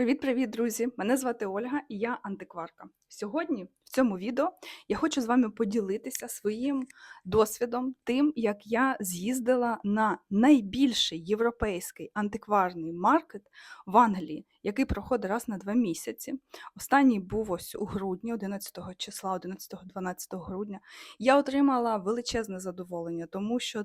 Привіт-привіт, друзі! Мене звати Ольга і я антикварка. Сьогодні цьому відео я хочу з вами поділитися своїм досвідом, тим, як я з'їздила на найбільший європейський антикварний маркет в Англії, який проходить раз на два місяці. Останній був ось у грудні, 11 числа, 11-12 грудня. Я отримала величезне задоволення, тому що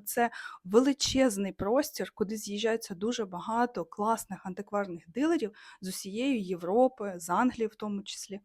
це величезний простір, куди з'їжджається дуже багато класних антикварних дилерів з усієї Європи, з Англії в тому числі.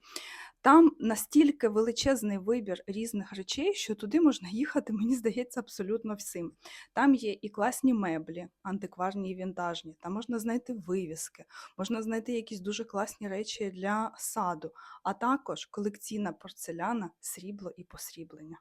Там настільки величезний вибір різних речей, що туди можна їхати, мені здається, абсолютно всім. Там є і класні меблі, антикварні і вінтажні, там можна знайти вивіски, можна знайти якісь дуже класні речі для саду, а також колекційна порцеляна, срібло і посріблення.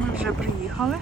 Ми вже приїхали.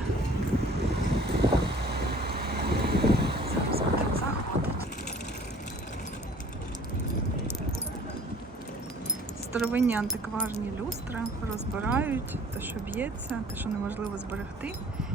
Старовинні антикварні люстри розбирають те, що б'ється, те, що неможливо зберегти,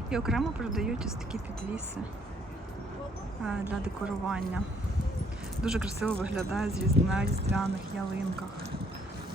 і окремо продають ось такі підвіси е, для декорування. Дуже красиво виглядає на різдвяних ялинках.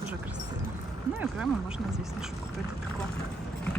Дуже красиво. Ну і окремо можна, звісно, що купити таку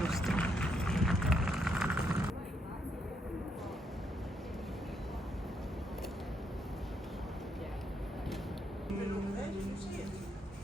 люстру.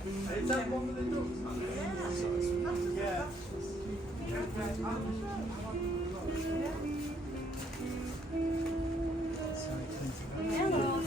Hello,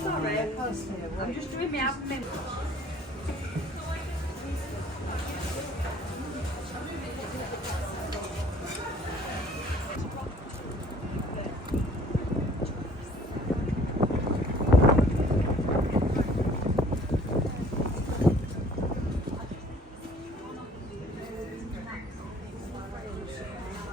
sorry, I'm just doing my admin.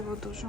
Красиво дуже.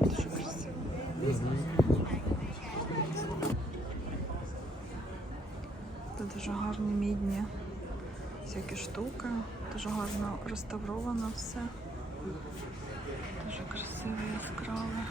Дуже красиво. Тут дуже гарні мідні всякі штуки. Дуже гарно реставровано все. Дуже красиве, яскраве.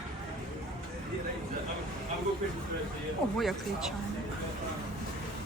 Ого, який чайник.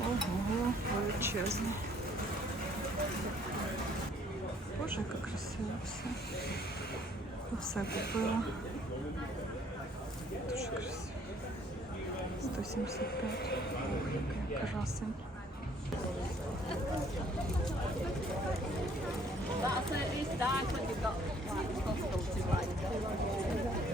Ого, величезний. Боже, яке красиво все. Все купила. Дуже красиво. 175. Ох, який красень.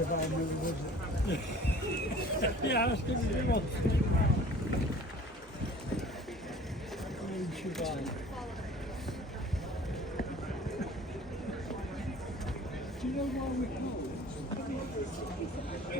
That's ya işte bizim olsun. Do you know why we call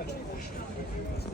it?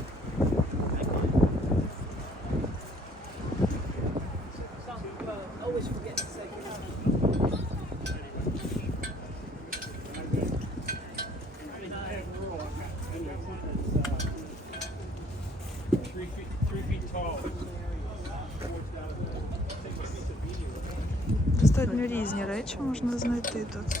Різні речі можна знайти тут.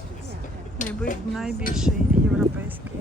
Найбільший європейський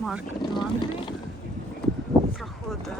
маркет в Англії проходить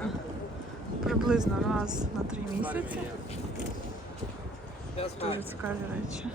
приблизно раз на три місяці. Дуже цікаві речі.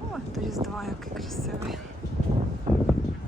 О, до Різдва який красивий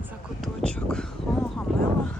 закуточок. О, гамела,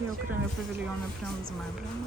Є окремі павільйони прямо з меблями.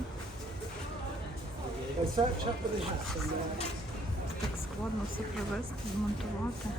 Так складно все привезти, змонтувати.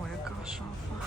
О, яка шафа.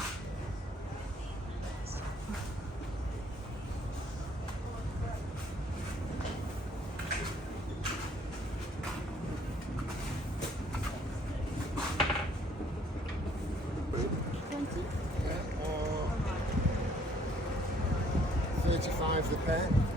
times the pack.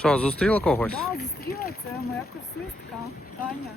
Що, зустріла когось? Так, зустріла це моя курсистка Таня.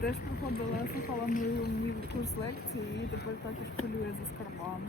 Де Теж проходила, слухала мою курс лекції і тепер також полює за скарбами.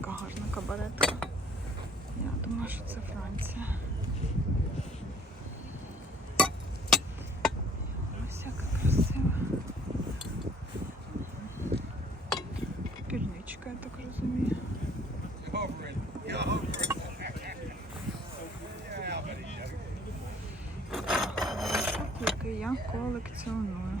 Колекціоную.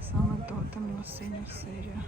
Саме то темно-синя серія.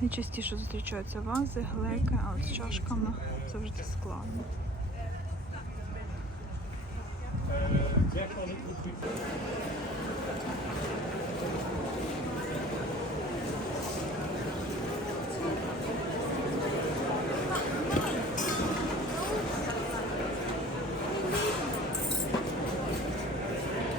Найчастіше зустрічаються вази, глеки, а з чашками завжди складно.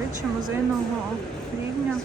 Речі музейного рівня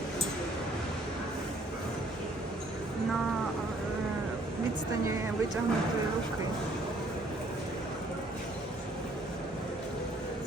на е, відстані витягнутої руки.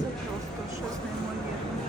Це просто щось неймовірне.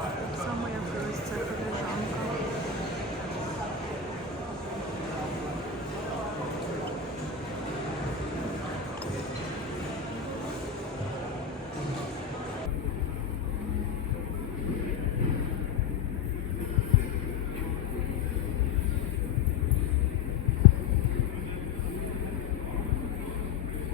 Так само, як і ось ця коліжанка.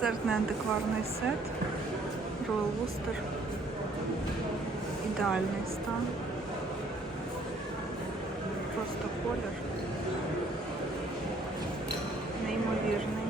Десертний антикварний сет. Royal Worcester. Ідеальний стан. Просто колір. Неймовірний.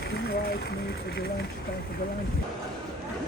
Invite me for the lunch time for the lunch.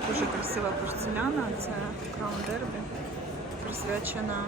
Дуже красива порцеляна. Це Краун Дербі, присвячена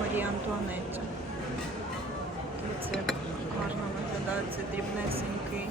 Марії Антуанетті. Як гарно виглядає цей дрібнесенький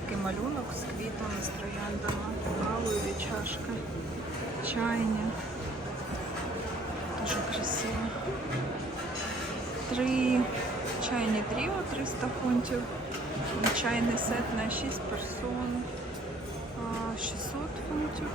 такий малюнок з квітами, з трояндами, кавові чашки, чайні. Дуже красиво. Три чайні тріо 300 фунтів. Чайний сет на 6 персон. 600 фунтів.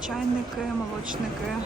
Чайники, молочники,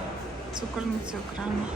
цукорниці окремо.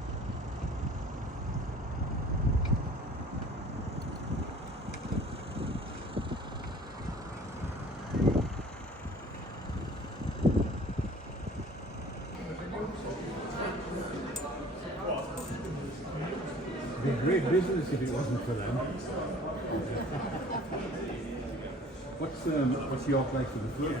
What's um, what's your price for the flood?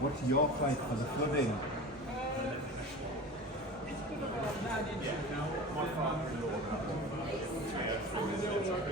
What's your price for the flooding?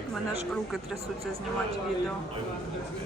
У мене ж руки трясуться знімати відео.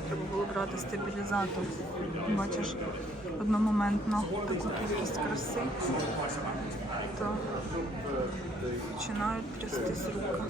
Треба було брати стабілізатор. Бачиш одномоментно таку кількість краси, то починають трястись руки.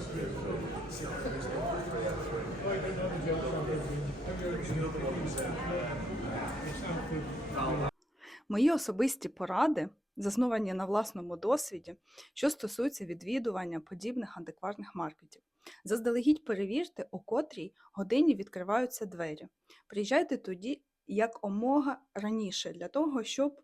Мої особисті поради засновані на власному досвіді, що стосується відвідування подібних антикварних маркетів. Заздалегідь перевірте, у котрій годині відкриваються двері. Приїжджайте тоді як омога раніше, для того, щоб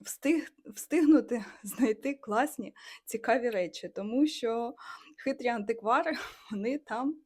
встиг, встигнути знайти класні, цікаві речі, тому що хитрі антиквари, вони там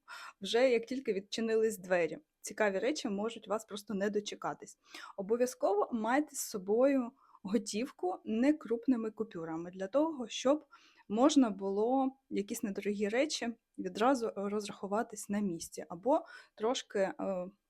вже як тільки відчинились двері. Цікаві речі можуть вас просто не дочекатись. Обов'язково майте з собою готівку не крупними купюрами для того, щоб можна було якісь недорогі речі відразу розрахуватись на місці або трошки е,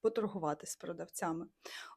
поторгуватись з продавцями.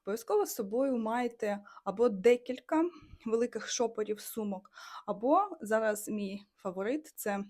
Обов'язково з собою майте або декілька великих шопорів сумок, або зараз мій фаворит це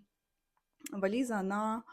валіза на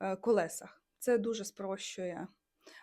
е, колесах. Це дуже спрощує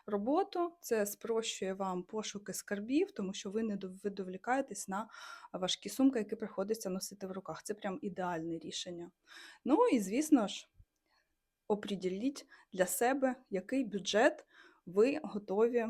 роботу, це спрощує вам пошуки скарбів, тому що ви не дов- на важкі сумки, які приходиться носити в руках. Це прям ідеальне рішення. Ну і звісно ж, оприділіть для себе, який бюджет ви готові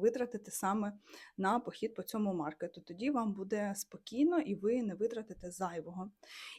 витратити саме на похід по цьому маркету. Тоді вам буде спокійно і ви не витратите зайвого.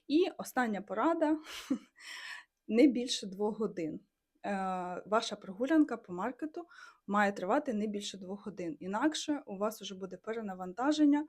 І остання порада не більше двох годин. Е, Ваша прогулянка по маркету має тривати не більше двох годин. Інакше у вас вже буде перенавантаження,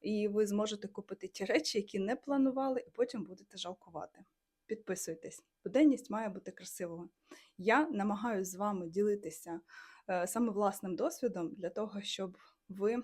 і ви зможете купити ті речі, які не планували, і потім будете жалкувати. Підписуйтесь. Буденність має бути красивою. Я намагаюся з вами ділитися е, саме власним досвідом для того, щоб ви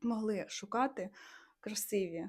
могли шукати красиві,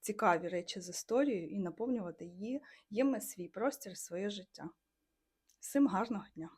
цікаві речі з історією і наповнювати її, їми свій простір, своє життя. Всім гарного дня!